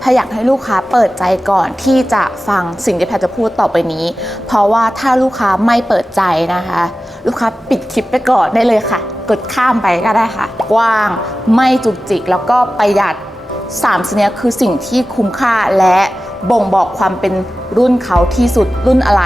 แพรอยากให้ลูกค้าเปิดใจก่อนที่จะฟังสิ่งที่แพรจะพูดต่อไปนี้ เพราะว่าถ้าลูกค้าไม่เปิดใจนะคะ ลูกค้าปิดคลิปไปก่อนได้เลยค่ะ กดข้ามไปก็ได้ค่ะ กว้างไม่จุกจิก แล้วก็ประหยัดสามสิ่งนี้คือสิ่งที่คุ้มค่าและบ่งบอกความเป็นรุ่นเขาที่สุดรุ่นอะไร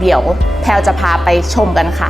เดี๋ยวแพลจะพาไปชมกันค่ะ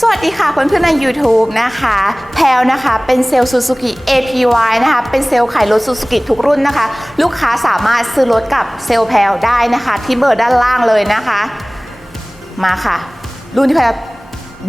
สวัสดีค่ะเพื่อนๆใน YouTube นะคะ แพลนะคะเป็นเซลล์ Suzuki APY นะคะเป็นเซลล์ขายรถ Suzuki ทุกรุ่นนะคะ ลูกค้าสามารถซื้อรถกับเซลล์แพลได้นะคะ ที่เบอร์ด้านล่างเลยนะคะ มาค่ะ รุ่นที่แพล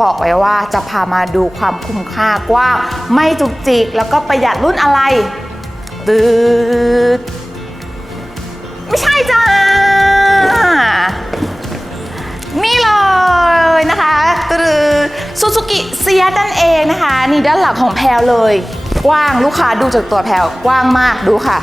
บอกไว้ว่าจะพามาดูความคุ้มค่ากว้างไม่จุกจิก แล้วก็ประหยัดรุ่นอะไรตืดไม่ใช่จ้า เลยนะคะตือซูซูกิเซียนั่นเองนะคะ นี่ด้านหลังของแพลเลย กว้างลูกค้าดูจากตัวแพลกว้างมากดูค่ะ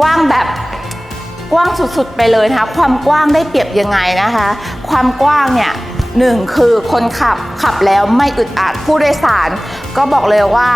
กว้างแบบกว้างสุดๆไปเลยนะคะ ความกว้างได้เปรียบยังไงนะคะ ความกว้างเนี่ยหนึ่งคือคนขับขับแล้วไม่อึดอัดผู้โดยสาร ก็บอกเลยว่า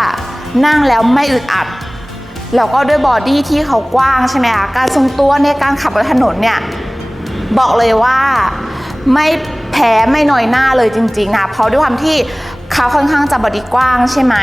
นั่งแล้วไม่อึดอัดแล้วก็ด้วยบอดี้ที่เขากว้างใช่ไหมคะการทรงตัวในการขับบนถนนเนี่ยบอกเลยว่า ไม่แพ้ไม่หน้อยหน้าเลยจริงๆนะเพราะด้วยความที่เขาค่อนข้างจะบอดี้กว้างใช่ไหม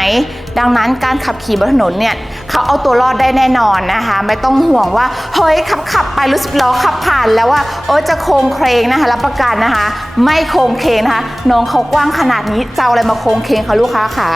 ดังนั้นการขับขี่บนถนนเนี่ยเขาเอาตัวรอดได้แน่นอนนะคะ ไม่ต้องห่วงว่า เฮ้ยขับขับไปรู้สึกล้อขับผ่านแล้วว่าเออจะโค้งเครงนะคะ รับประกันนะคะ ไม่โค้งเคงนะคะน้องเขากว้างขนาดนี้จะอาอะไรมาโค้งเคงคะลูกค้าคะ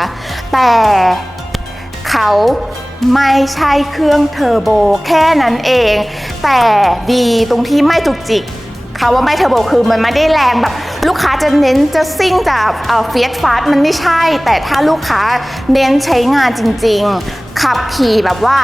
แต่เขาไม่ใช่เครื่องเทอร์โบแค่นั้นเอง แต่ดีตรงที่ไม่จุกจิก เขาว่าไม่เทอร์โบคือมันไม่ได้แรงแบบลูกค้าจะเน้นจะซิ่งจะเฟียสฟาสมันไม่ใช่ แต่ถ้าลูกค้าเน้นใช้งานจริง ๆ ขับขี่แบบว่า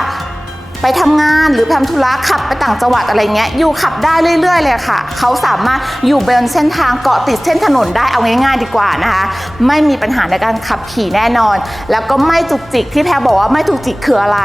ไปทำงานหรือทำธุระขับไปต่างจังหวัดอะไรเงี้ยอยู่ขับได้เรื่อย ๆ เลยค่ะ เขาสามารถอยู่บนเส้นทางเกาะติดเส้นถนนได้เอาง่ายๆดีกว่านะคะ ไม่มีปัญหาในการขับขี่แน่นอน แล้วก็ไม่จุกจิกที่แพรบอกว่าไม่จุกจิกคืออะไร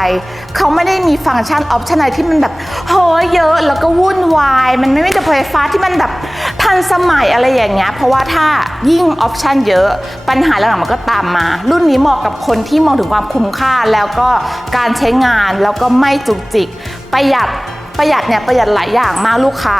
เขาไม่ได้มีฟังก์ชันออปชันอะไรที่มันแบบเฮ้ยเยอะแล้วก็วุ่นวาย มันไม่ได้ไฟฟ้าที่มันแบบทันสมัยอะไรอย่างเงี้ยเพราะว่าถ้ายิ่งออปชันเยอะปัญหาหลังๆมันก็ตามมา รุ่นนี้เหมาะกับคนที่มองถึงความคุ้มค่าแล้วก็การใช้งานแล้วก็ไม่จุกจิก ประหยัดประหยัดเนี่ยประหยัดหลายอย่างมากลูกค้า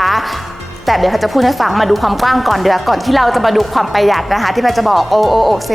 แต่เดี๋ยวเขาจะพูดให้ฟังมาดูความกว้างก่อนเดี๋ยวก่อนที่เราจะมาดูความประหยัดนะคะ ที่แพรจะบอกโอโอโอเซ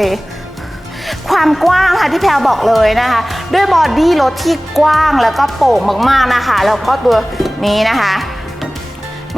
ความกว้างค่ะที่แพรบอกเลยนะคะ ด้วยบอดี้รถที่กว้างแล้วก็โป่งมากๆนะคะ แล้วก็ตัวนี้นะคะ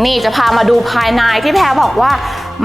นี่จะพามาดูภายในที่แพรบอกว่า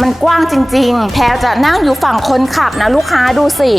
มันกว้างจริง ๆ แพรจะนั่งอยู่ฝั่งคนขับนะลูกค้าดูสิ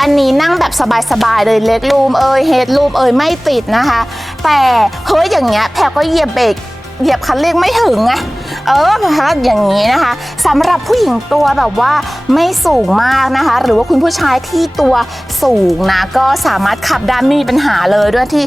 อันนี้นั่งแบบสบายๆเลยเล็กรูมเอยเฮดรูมเอยไม่ติดนะคะ แต่เฮ้ยอย่างเงี้ยแพรก็เหยียบเบรกเหยียบคันเร่งไม่ถึงไงเออนะคะอย่างนี้นะคะสำหรับผู้หญิงตัวแบบว่าไม่สูงมากนะคะ หรือว่าคุณผู้ชายที่ตัวสูงนะก็สามารถขับได้ไม่มีปัญหาเลยด้วยที่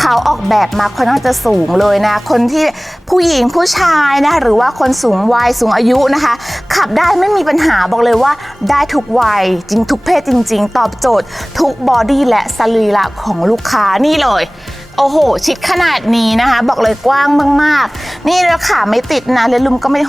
เขาออกแบบมาค่อนข้างจะสูงเลยนะ คนที่ผู้หญิงผู้ชายนะหรือว่าคนสูงวัยสูงอายุนะคะ ขับได้ไม่มีปัญหาบอกเลยว่าได้ทุกวัยจริงทุกเพศจริง ๆ ตอบโจทย์ ทุกบอดี้และสรีระของลูกค้านี่เลย โอ้โห ชิดขนาดนี้นะคะ บอกเลยกว้างมากๆ นี่แล้วขาไม่ติดนะเฮดลุมก็ไม่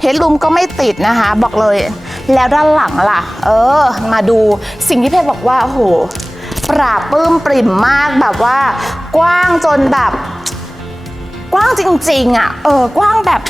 เฮดลุมก็ไม่ติดนะคะ บอกเลยแล้วด้านหลังล่ะ เออ มาดูสิ่งที่เพชรบอกว่าโอ้โหปราบปื้มปริ่มมากแบบว่ากว้างจนแบบกว้างจริงๆอะ เออกว้างแบบ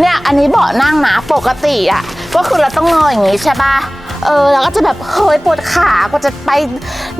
เนี่ยอันนี้เบาะนั่งนะปกติอะก็คือเราต้องนอนอย่างงี้ใช่ปะ เออเราก็จะแบบเฮ้ยปวดขาก็จะไป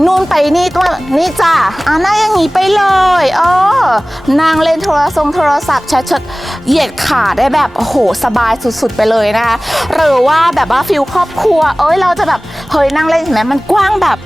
นู่นไปนี่ตัวนี่จ้ะอะนั่งอย่างงี้ไปเลยเออนั่งเล่นโทรศัพท์โทรศัพท์ชัดเหยียดขาได้แบบโอ้โหสบายสุดๆไปเลยนะคะหรือว่าแบบว่าฟิลครอบครัว เอ้ยเราจะแบบเฮ้ยนั่งเล่นเห็นไหมมันกว้างแบบ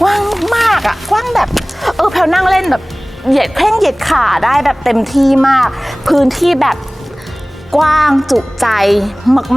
กว้างมากอะกว้างแบบเออแพลนั่งเล่นแบบเหยียดแข้งเหยียดขาได้แบบเต็มที่มาก พื้นที่แบบ กว้างจุใจ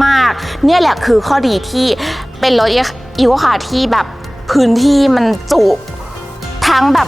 มากๆ เนี่ยแหละคือข้อดีที่เป็นรถอีโวคาที่แบบพื้นที่มันจุ ทั้งแบบ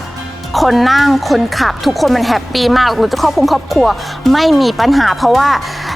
คนนั่งคนขับ ทุกคนมันแฮปปี้มากหรือครอบครัวครอบครัวไม่มีปัญหา เพราะว่า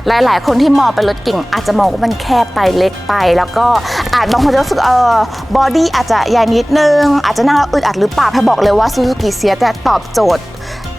หลาย ๆ คนที่มองเป็นรถเก่ง อาจจะมองว่ามันแคบไปเล็กไป แล้วก็อาจบางคนจะรู้สึกเออบอดี้อาจจะใหญ่นิดนึง อาจจะนั่งแล้วอึดอัดหรือเปล่าแพรบอกเลยว่าซูซูกิเซียจะตอบโจทย์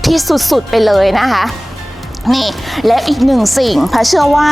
ที่สุด ๆ ไปเลยนะคะ นี่ แล้วอีกหนึ่งสิ่งพระเชื่อว่า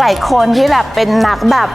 หลายๆคนที่แบบเป็นนักแบบ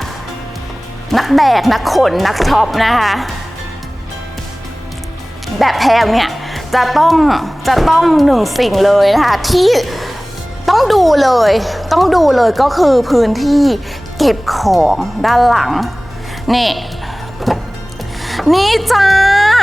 นักแบกนักขนนักช็อปนะคะแบบแพลเนี่ยจะต้องจะต้องหนึ่งสิ่งเลยนะคะที่ต้องดูเลย ต้องดูเลยก็คือพื้นที่เก็บของด้านหลังนี่ นี่จ้า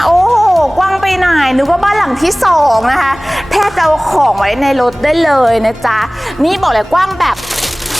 โอ้โห กว้างไปไหนนึกว่าบ้านหลังที่สองนะคะ แทบจะเอาของไว้ในรถได้เลยนะจ๊ะ นี่บอกเลยกว้างแบบ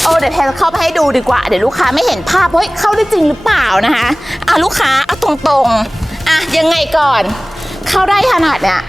โอ้เดี๋ยวแพรจะเข้าไปให้ดูดีกว่า เดี๋ยวลูกค้าไม่เห็นภาพ เฮ้ย เข้าได้จริงหรือเปล่านะคะอะลูกค้าเอาตรงๆ อะยังไงก่อน เข้าได้ขนาดเนี้ย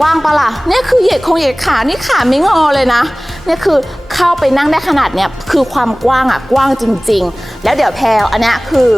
กว้างปะล่ะเนี่ยคือเหยียดคงเหยียดขา นี่ขาไม่งอเลยนะเนี่ยคือเข้าไปนั่งได้ขนาดเนี้ยคือความกว้างอะกว้างจริง ๆ แล้วเดี๋ยวแพรอันนี้คือ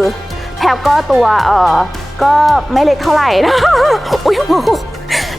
แพลก็ตัวเออก็ไม่เล็กเท่าไหร่นะ อุ้ย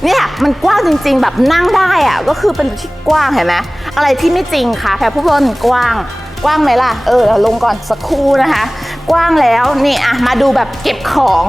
เนี่ยมันกว้างจริง ๆ แบบนั่งได้อะก็คือเป็นที่กว้างเห็นไหมอะไรที่ไม่จริงคะแพลพูดว่ามันกว้างกว้างไหมล่ะ เออลงก่อนสักครู่นะคะ กว้างแล้วนี่อะมาดูแบบเก็บของ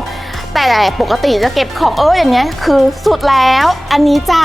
แต่ปกติจะเก็บของเอออย่างเงี้ยคือสุดแล้ว อันนี้จ้ะ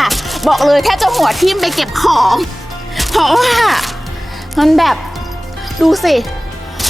บอกเลยแค่จะหัวทิ่มไปเก็บของเพราะว่ามันแบบดูสิ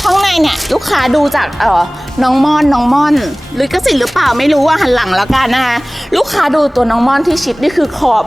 ข้างในเนี่ยลูกค้าดูจากเออ น้องม่อนน้องม่อนหรือกสิทธิ์หรือเปล่าไม่รู้ว่าหันหลังแล้วกันนะคะลูกค้าดูตัวน้องม่อนที่ชิปนี่คือขอบ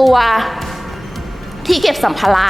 ตัวที่เก็บสัมภาระ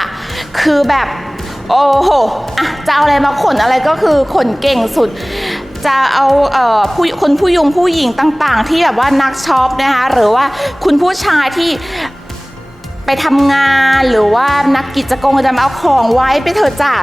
คือแบบโอ้โหอะจะเอาอะไรมาขนอะไรก็คือขนเก่งสุด จะเอาเอ่อผู้คนผู้ยงผู้หญิงต่างๆ ที่แบบว่านักช็อปนะคะหรือว่าคุณผู้ชายที่ไปทำงานหรือว่านักกิจกรรมจะมาเอาของไว้ไปเถอะจ้า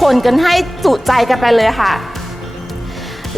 ขนกันให้จุใจกันไปเลยค่ะ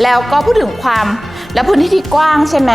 แล้วก็พูดถึงความแล้วพื้นที่ที่กว้างใช่ไหม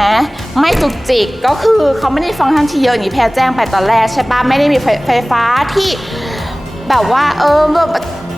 ไม่จุกจิกก็คือเขาไม่ได้ฟังก์ชันที่เยอะอย่างที่แพรแจ้งไปตอนแรกใช่ปะไม่ได้มีไฟไฟฟ้าที่แบบว่าเออ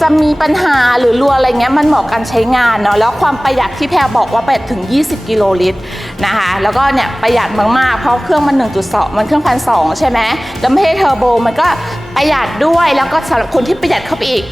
จะมีปัญหาหรือรัวอะไรเงี้ยมันเหมาะกันใช้งานเนาะแล้วความประหยัดที่แพรบอกว่าประหยัดถึง 20 กิโลลิตรนะคะแล้วก็เนี่ยประหยัดมากๆ เพราะเครื่องมัน 1.2 มันเครื่องพันสองใช่ไหมแล้วไม่ใช่เทอร์โบมันก็ประหยัดด้วยแล้วก็สำหรับคนที่ประหยัดเข้าไปอีก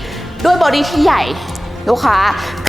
ด้วยบอดี้ที่ใหญ่ ลูกค้า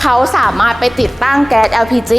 เขาสามารถไปติดตั้งแก๊ส LPG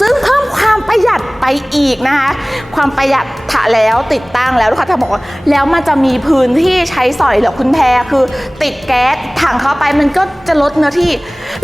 ซึ่งเพิ่มความประหยัดไปอีกนะคะ ความประหยัดถะแล้วติดตั้งแล้วลูกค้าจะบอกว่าแล้วมันจะมีพื้นที่ใช้สอยหรอคุณแพรคือติดแก๊สถังเข้าไปมันก็จะลดเนื้อที่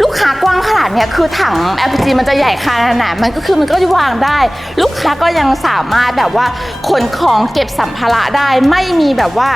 ลูกค้ากว้างขนาดเนี้ยคือถัง LPG มันจะใหญ่ขนาดไหนมันก็คือมันก็จะวางได้ ลูกค้าก็ยังสามารถแบบว่าขนของเก็บสัมภาระได้ไม่มีแบบว่า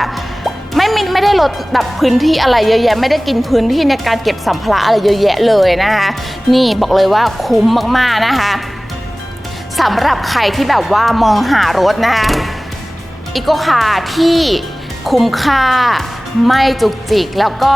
ไม่ไม่ไม่ได้ลดแบบพื้นที่อะไรเยอะแยะ ไม่ได้กินพื้นที่ในการเก็บสัมภาระอะไรเยอะแยะเลยนะคะ นี่บอกเลยว่าคุ้มมากๆนะคะสำหรับใครที่แบบว่ามองหารถนะคะอีโกคาที่คุ้มค่าไม่จุกจิก แล้วก็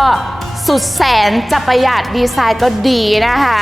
สุดแสนจะประหยัดดีไซน์ก็ดีนะคะ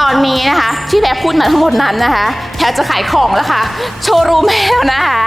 ตอนนี้นะคะที่แพรพูดมาทั้งหมดนั้นนะคะ แพรจะขายของแล้วค่ะ โชว์รูมแมวนะคะ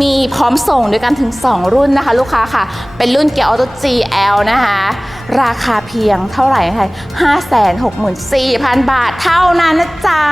มีพร้อมส่งด้วยกันถึง 2 รุ่นนะคะ ลูกค้าค่ะ เป็นรุ่นเกียร์ออโต้ GL นะคะ ราคาเพียงเท่าไหร่คะ564,000บาทเท่านั้นนะจ๊ะ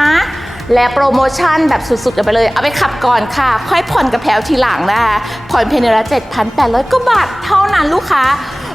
และโปรโมชั่นแบบสุดๆกันไปเลย เอาไปขับก่อนค่ะ ค่อยผ่อนกับแพลวทีหลังนะคะ ผ่อนเพียงเดือนละ7,800กว่าบาทเท่านั้นลูกค้า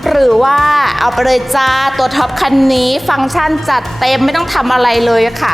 หรือว่าเอาไปเลยจ้าตัวท็อปคันนี้ฟังก์ชันจัดเต็มไม่ต้องทำอะไรเลยค่ะ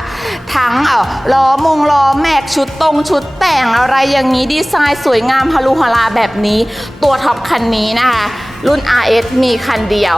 ทั้งเอ่อล้อมงล้อแม็กชุดตรงชุดแต่งอะไรอย่างนี้ดีไซน์สวยงามฮารุฮาราแบบนี้ ตัวท็อปคันนี้นะคะรุ่น RS มีคันเดียว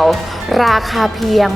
ราคาเพียง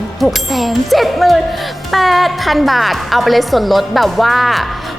678,000 บาท เอาไปเลยส่วนลดแบบว่า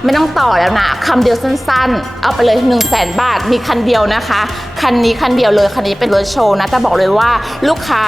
ไม่ต้องต่อแล้วนะคำเดียวสั้นๆ เอาไปเลย 1 0 0 0 0แบาท มีคันเดียวนะคะ คันนี้คันเดียวเลย คันนี้เป็นรถโชว์นะ แต่บอกเลยว่าลูกค้า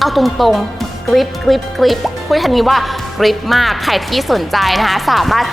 เอาตรงๆ กริปกริปกริปพูดทันนี้ว่ากริปมาก ใครที่สนใจนะคะ สามารถ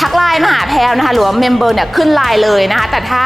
ทักไลน์มาหาแพลนะคะ หรือว่าเมมเบอร์เนี่ยขึ้นไลน์เลยนะคะ แต่ถ้า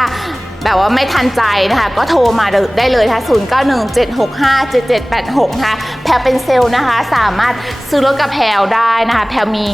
แบบว่าไม่ทันใจนะคะ ก็โทรมาได้เลยนะคะ0917657786นะคะแพลเป็นเซลล์นะคะ สามารถซื้อรถกับแพลได้นะคะ แพลมี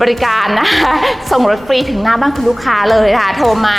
บริการนะคะส่งรถฟรีถึงหน้าบ้านคุณลูกค้าเลยนะคะโทรมา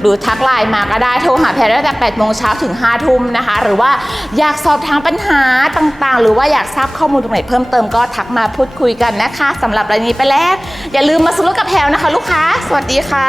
หรือทักไลน์มาก็ได้ โทรหาแพรได้ตั้งแต่8โมงเช้าถึง5ทุ่มนะคะ หรือว่าอยากสอบถามปัญหาต่างๆ หรือว่าอยากทราบข้อมูลตรงไหนเพิ่มเติมก็ทักมาพูดคุยกันนะคะสำหรับรายนี้ไปแล้ว อย่าลืมมาซื้อรถกับแพรนะคะ ลูกค้า สวัสดีค่ะ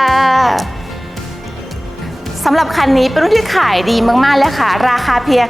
สำหรับคันนี้เป็นรุ่นที่ขายดีมากๆเลยค่ะ ราคาเพียง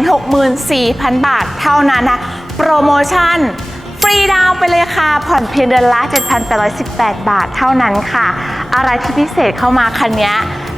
564,000 บาทเท่านั้นนะ โปรโมชั่น รีดาวไปเลยค่ะ ผ่อนเพียงเดือนละ 7,818 บาทเท่านั้นค่ะ อะไรที่พิเศษเข้ามาคันนี้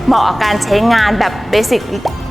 เหมาะกับการใช้งานแบบเบสิก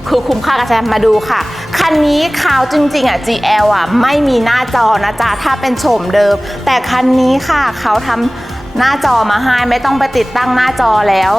คือคุ้มค่ากันใช่ไหมมาดูค่ะ คันนี้ขาวจริงๆอะ GL อะ ไม่มีหน้าจอนะจ๊ะ ถ้าเป็นโฉมเดิม แต่คันนี้ค่ะเขาทำหน้าจอมาให้ไม่ต้องไปติดตั้งหน้าจอแล้ว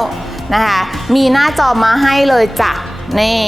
นะคะ มีหน้าจอมาให้เลยจ้ะนี่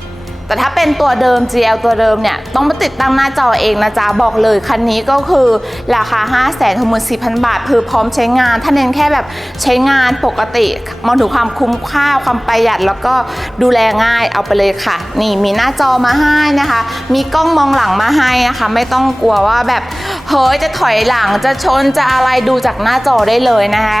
แต่ถ้าเป็นตัวเดิม GL ตัวเดิมเนี่ย ต้องมาติดตั้งหน้าจอเองนะจ๊ะ บอกเลยคันนี้ก็คือราคา 5 6 4 0 0 0 บาท คือพร้อมใช้งาน ถ้าเน้นแค่แบบใช้งานปกติมองถึงความคุ้มค่าความประหยัด แล้วก็ดูแลง่ายเอาไปเลยค่ะ นี่มีหน้าจอมาให้นะคะ มีกล้องมองหลังมาให้นะคะ ไม่ต้องกลัวว่าแบบเฮ้ยจะถอยหลังจะชนจะอะไรดูจากหน้าจอได้เลยนะคะ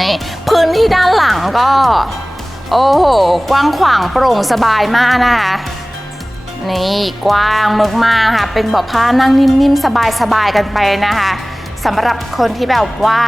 นี่พื้นที่ด้านหลังก็ โอ้โห กว้างขวางโปร่งสบายมากนะคะ นี่กว้างมากๆค่ะเป็นเบาะผ้านั่งนิ่มๆ สบายๆ กันไปนะคะสำหรับคนที่แบบว่า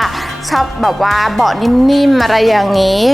ชอบแบบว่าเบาะนิ่มๆ อะไรอย่างนี้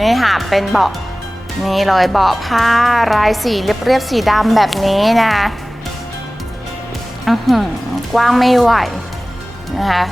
นี่ค่ะเป็นเบาะนี่เลยเบาะผ้ารายสีเรียบๆสีดำแบบนี้นะคะอื้อหือกว้างไม่ไหวนะคะ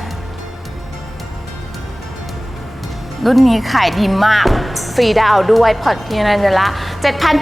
รุ่นนี้ขายดีมาก ฟรีดาวด้วยผ่อนเพียงเดือนละ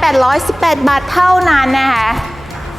7,818 บาทเท่านั้นนะคะ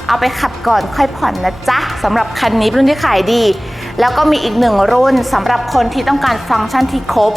เอาไปขับก่อนค่อยผ่อนนะจ๊ะสำหรับคันนี้รุ่นที่ขายดี แล้วก็มีอีกหนึ่งรุ่นสำหรับคนที่ต้องการฟังก์ชันที่ครบ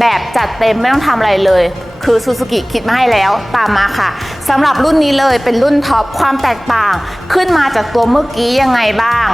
แบบจัดเต็มไม่ต้องทำอะไรเลย คือซูซูกิคิดมาให้แล้วตามมาค่ะสำหรับรุ่นนี้เลยเป็นรุ่นท็อปความแตกต่าง ขึ้นมาจากตัวเมื่อกี้ยังไงบ้าง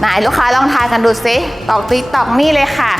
ไหนลูกค้าลองทายกันดูซิตอกติ๊กตอกนี่เลยค่ะ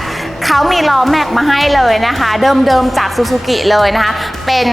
เขามีล้อแม็กมาให้เลยนะคะ เดิมๆจากซูซูกิเลยนะคะ เป็น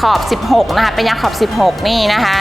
ขอบ 16 นะคะ เป็นยางขอบ 16 นี่นะคะ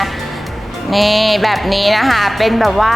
นี่แบบนี้นะคะเป็นแบบว่า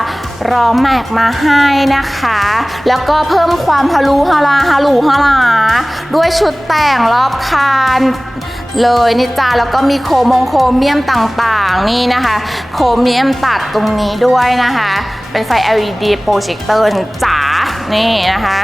ล้อแม็กมาให้นะคะ แล้วก็เพิ่มความฮารูฮาราฮารูฮาราด้วยชุดแต่งรอบคันเลยนี่จ้าแล้วก็มีโคมงโครเมียมต่างๆนี่นะคะ โครเมียมตัดตรงนี้ด้วยนะคะ เป็นไฟ LED โปรเจคเตอร์จ๋านี่นะคะ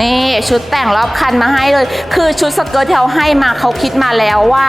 นี่ชุดแต่งรอบคันมาให้เลย คือชุดสเกิร์ตที่เขาให้มาเขาคิดมาแล้วว่า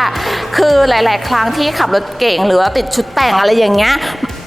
คือหลาย ๆ ครั้งที่ขับรถเก่งหรือว่าติดชุดแต่งอะไรอย่างเงี้ย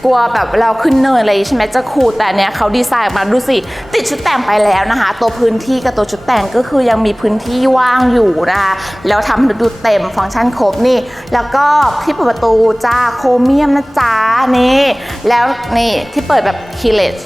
กลัวแบบเราขึ้นเนินอะไรใช่ไหมจะคูลแต่เนี้ยเขาดีไซน์ออกมาดูสิติดชุดแต่งไปแล้วนะคะ ตัวพื้นที่กับตัวชุดแต่งก็คือยังมีพื้นที่ว่างอยู่นะคะแล้วทำดูเต็มฟังก์ชันครบนี่ แล้วก็ที่เปิดประตูจ้าโครเมียมนะจ๊ะนี่แล้วนี่ที่เปิดแบบคีเลส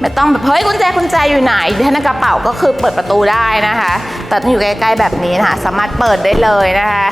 ไม่ต้องแบบเฮ้ยกุญแจกุญแจอยู่ไหนอยู่ในกระเป๋าก็คือเปิดประตูได้นะคะ แต่อยู่ใกล้ๆแบบนี้นะคะ สามารถเปิดได้เลยนะคะ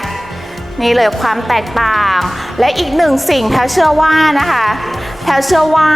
นี่เลยความแตกต่าง และอีกหนึ่งสิ่งแพลเชื่อว่านะคะแพลเชื่อว่า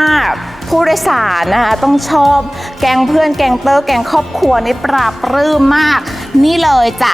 ผู้โดยสารนะคะต้องชอบแกงเพื่อนแกงเตอร์แกงครอบครัวนี่ปราบปลื้มมาก นี่เลยจ้ะ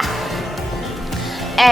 แอ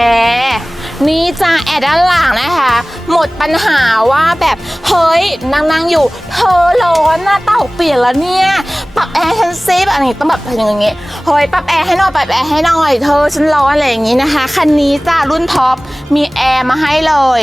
ร์นี่จ้าแอร์ด้านหลังนะคะ หมดปัญหาว่าแบบเฮ้ยนั่งนั่งๆอยู่ เธอร้อนหน้าเต่าเปลี่ยนแล้วเนี่ย ปรับแอร์ฉันซิอันนี้ต้องแบบอย่างเงี้ยเฮ้ยปรับแอร์ให้หน่อยปรับแอร์ให้หน่อย เธอฉันร้อนอะไรอย่างงี้นะคะคันนี้จ้ารุ่นท็อปมีแอร์มาให้เลย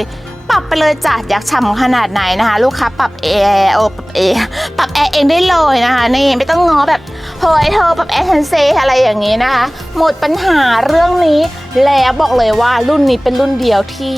รับไปเลยจ้ะอยากฉ่ำขนาดไหนนะคะ ลูกค้าปรับแอร์โอ้ปรับแอร์ปรับแอร์เองได้เลยนะคะนี่ไม่ต้องง้อแบบเฮ้ยเธอปรับแอร์ฉันเซอะไรอย่างนี้นะคะ หมดปัญหาเรื่องนี้แล้วบอกเลยว่ารุ่นนี้เป็นรุ่นเดียวที่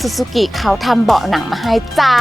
ซูซูกิเขาทำเบาะหนังมาให้จ้า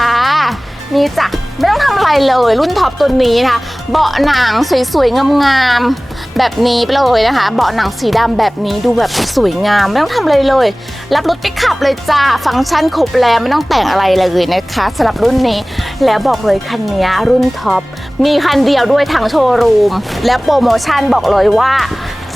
นี่จ้ะไม่ต้องทำอะไรเลยรุ่นท็อปตัวนี้นะคะ เบาะหนังสวยๆงามๆแบบนี้ไปเลยนะคะ เบาะหนังสีดำแบบนี้ดูแบบสวยงาม ไม่ต้องทำอะไรเลย รับรถไปขับเลยจ้าฟังก์ชันครบแล้วไม่ต้องแต่งอะไรเลยนะคะสำหรับรุ่นนี้แล้วบอกเลยคันนี้รุ่นท็อปมีคันเดียวด้วยทางโชว์รูม แล้วโปรโมชั่นบอกเลยว่า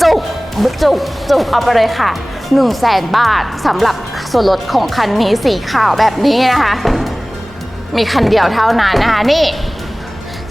จุกจุกจุกเอาไปเลยค่ะ 1 0 0 0 0แสนบาทสำหรับส่วนลดของคันนี้สีขาวแบบนี้นะคะ มีคันเดียวเท่านั้นนะคะนี่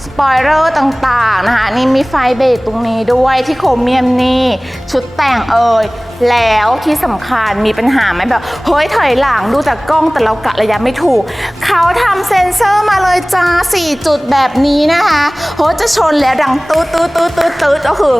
สปอยเลอร์ต่างๆนะคะนี่มีไฟเบรกตรงนี้ด้วยที่โครเมียมนี่ชุดแต่งเอ่ยแล้วที่สำคัญมีปัญหาไหมแบบเฮ้ยถอยหลังดูจากกล้องแต่เรากะระยะไม่ถูก เขาทำเซ็นเซอร์มาเลยจ้า 4 จุดแบบนี้นะคะโหจะชนแล้วดังตืดตืดตืดตืดตืดก็คือ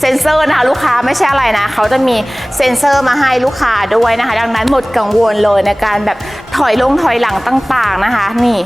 เซ็นเซอร์นะคะลูกค้าไม่ใช่อะไรนะเขาจะมีเซ็นเซอร์มาให้ลูกค้าด้วยนะคะ ดังนั้นหมดกังวลเลยในการแบบถอยลงถอยหลังต่างๆนะคะ นี่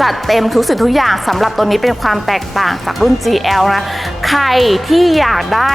จัดเต็มทุกสิ่งทุกอย่างสำหรับตัวนี้เป็นความแตกต่างจากรุ่น GL นะ ใครที่อยากได้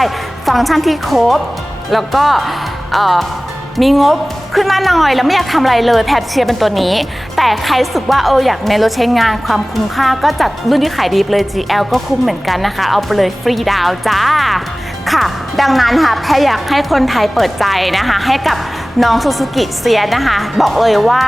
ฟังก์ชันที่ครบ แล้วก็มีงบขึ้นมาหน่อย แล้วไม่อยากทำอะไรเลยแพทเชียร์เป็นตัวนี้ แต่ใครรู้สึกว่าเอออยากในรถใช้งานความคุ้มค่าก็จัดรุ่นที่ขายดีไปเลย GL ก็คุ้มเหมือนกันนะคะ เอาไปเลยฟรีดาวน์จ้า ค่ะ ดังนั้นค่ะแพรอยากให้คนไทยเปิดใจนะคะ ให้กับน้องซูซูกิเซียนะคะ บอกเลยว่า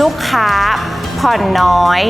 ลูกค้าผ่อนน้อย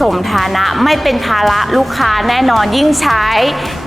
สมฐานะไม่เป็นภาระลูกค้าแน่นอนยิ่งใช้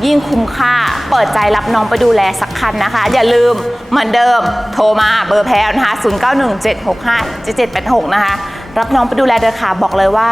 ยิ่งคุ้มค่า เปิดใจรับน้องไปดูแลสักคันนะคะ อย่าลืมเหมือนเดิมโทรมาเบอร์แพลนะคะ 0917657786 นะคะ รับน้องไปดูแลเถอค่ะบอกเลยว่า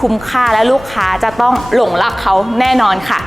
คุ้มค่าและลูกค้าจะต้องหลงรักเขาแน่นอนค่ะ